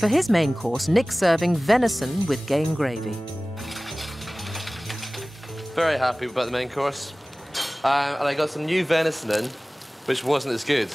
For his main course, Nick's serving venison with game gravy. Very happy about the main course. Um, and I got some new venison in, which wasn't as good.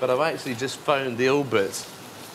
But I've actually just found the old bits,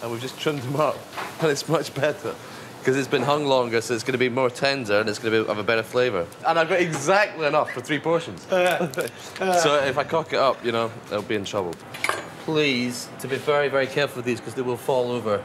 and we've just trimmed them up, and it's much better. Because it's been hung longer, so it's going to be more tender and it's going to have a better flavour. And I've got exactly enough for three portions. so if I cock it up, you know, I'll be in trouble. Please, to be very, very careful with these, because they will fall over.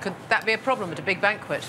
Could that be a problem at a big banquet?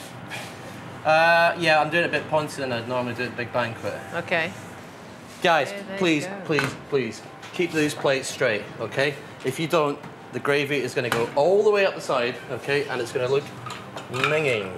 Uh, yeah, I'm doing it a bit poncy than I'd normally do at a big banquet. Okay. Guys, There they please, please, please, keep these plates straight, okay? If you don't, the gravy is going to go all the way up the side, okay? And it's going to look minging.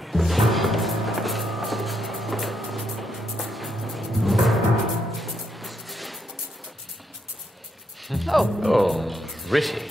Oh, Oh, Rishi.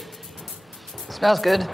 smells good.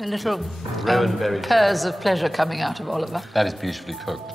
A little Rowan um, berries. pairs of pleasure coming out of Oliver. That is beautifully cooked.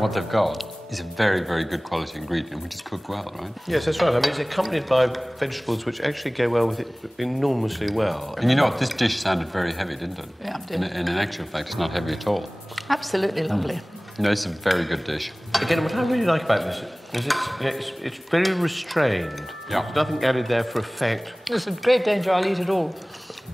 What they've got is a very, very good quality ingredient, which is cooked well, right? Yes, that's right. I mean, it's accompanied by vegetables which actually go well with it enormously well. And you know what? This dish sounded very heavy, didn't it? Yeah, it did. And, and in actual fact, it's not heavy at all. Absolutely lovely. No, it's a very good dish. Again, what I really like about this is it's, it's, it's very restrained. Yeah. There's nothing added there for effect. There's a great danger I'll eat it all.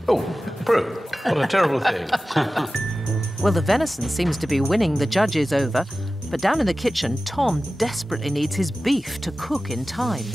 Oh, Prue, what a terrible thing. Well, the venison seems to be winning the judges over, but down in the kitchen, Tom desperately needs his beef to cook in time.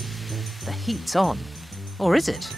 The heat's on. Or is it?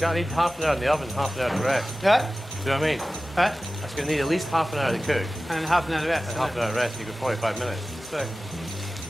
I need half an hour in the oven, half an hour to rest. Yeah, Do you know what I mean? Right? That's going to need at least half an hour to cook, And half an hour rest. and half an hour rest, you go 45 minutes. So,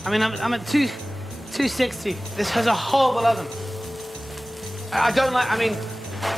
I mean, I'm, I'm at two, 260. This has a horrible oven. I, I don't like, I mean,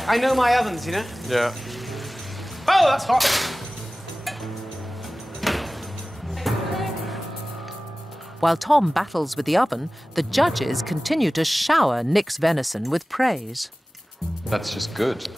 I know my ovens, you know? Yeah. Oh, that's hot. While Tom battles with the oven, the judges continue to shower Nick's venison with praise. That's just good.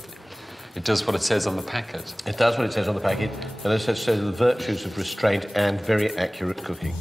It does what it says on the packet. It does what it says on the packet, and it says, says the virtues of restraint and very accurate cooking.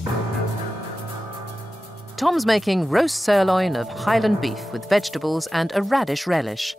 Tom's making roast sirloin of Highland beef with vegetables and a radish relish.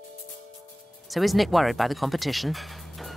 So is Nick worried by the competition?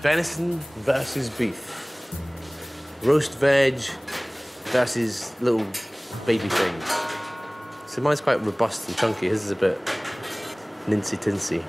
Venison versus beef. Roast veg versus little baby things. So mine's quite robust and chunky. His is a bit ninsy-tinsy.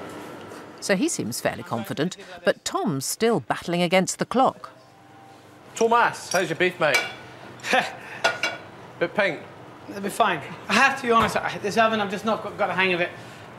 So he seems fairly confident, but Tom's still battling against the clock. Thomas, how's your beef, mate? bit pink. It'll be fine. I have to be honest, this oven, I've just not got, got a hang of it.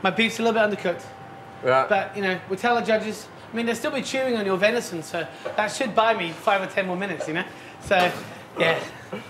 My beef's a little bit undercooked. Yeah. But, you know, we tell the judges, I mean, they'll still be chewing on your venison, so that should buy me five or ten more minutes, you know? So, yeah.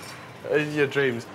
In your dreams.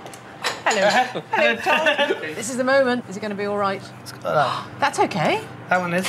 Hello. Hello, Tom. this is the moment. Is it going to be all right? That's okay. That one is.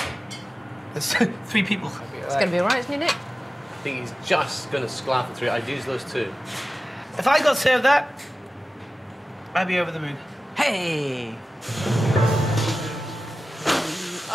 There's three people. It's going to be all right, isn't it, Nick? I think he's just going to sclap it through. I'd use those two. If I got served that, I'd be over the moon. Hey!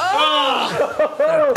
Oh, oh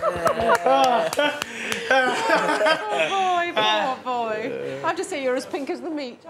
boy, poor uh, boy. I have to say you're as pink as the meat.